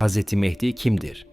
Hz. Mehdi kimdir?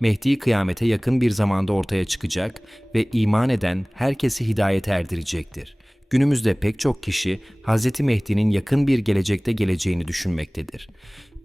Mehdi kıyamete yakın bir zamanda ortaya çıkacak ve iman eden herkesi hidayete erdirecektir. Günümüzde pek çok kişi Hz. Mehdi'nin yakın bir gelecekte geleceğini düşünmektedir.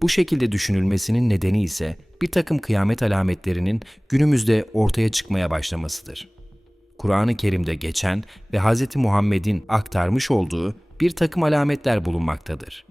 Bu şekilde düşünülmesinin nedeni ise bir takım kıyamet alametlerinin günümüzde ortaya çıkmaya başlamasıdır. Kur'an-ı Kerim'de geçen ve Hz. Muhammed'in aktarmış olduğu bir takım alametler bulunmaktadır.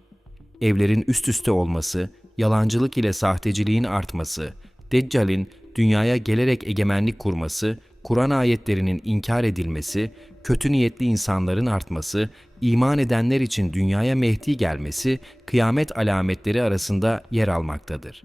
Evlerin üst üste olması, yalancılık ile sahteciliğin artması, Deccal'in dünyaya gelerek egemenlik kurması, Kur'an ayetlerinin inkar edilmesi, kötü niyetli insanların artması, iman edenler için dünyaya Mehdi gelmesi, kıyamet alametleri arasında yer almaktadır.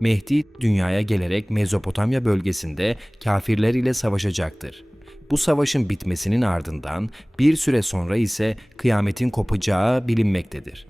Mehdi dünyaya gelerek Mezopotamya bölgesinde kafirler ile savaşacaktır. Bu savaşın bitmesinin ardından bir süre sonra ise kıyametin kopacağı bilinmektedir.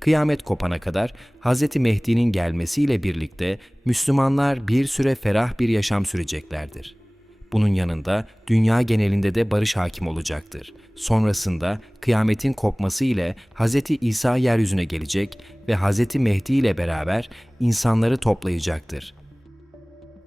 Kıyamet kopana kadar Hz. Mehdi'nin gelmesiyle birlikte Müslümanlar bir süre ferah bir yaşam süreceklerdir. Bunun yanında dünya genelinde de barış hakim olacaktır. Sonrasında kıyametin kopması ile Hz. İsa yeryüzüne gelecek ve Hz. Mehdi ile beraber insanları toplayacaktır.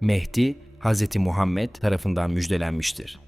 Mehdi, Hz. Muhammed tarafından müjdelenmiştir.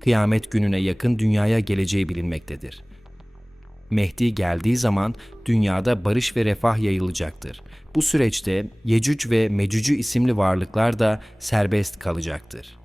Kıyamet gününe yakın dünyaya geleceği bilinmektedir. Mehdi geldiği zaman dünyada barış ve refah yayılacaktır. Bu süreçte Yecüc ve Mecücü isimli varlıklar da serbest kalacaktır.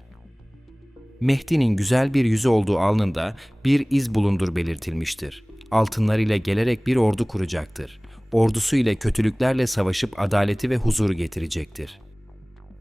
Mehdi'nin güzel bir yüzü olduğu alnında bir iz bulundur belirtilmiştir. Altınlar ile gelerek bir ordu kuracaktır. Ordusu ile kötülüklerle savaşıp adaleti ve huzuru getirecektir.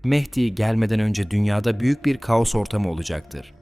Mehdi gelmeden önce dünyada büyük bir kaos ortamı olacaktır.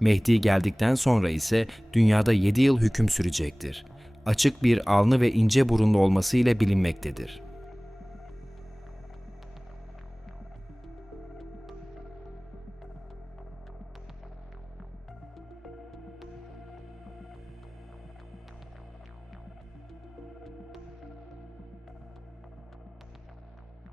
Mehdi geldikten sonra ise dünyada 7 yıl hüküm sürecektir. Açık bir alnı ve ince burunlu olması ile bilinmektedir.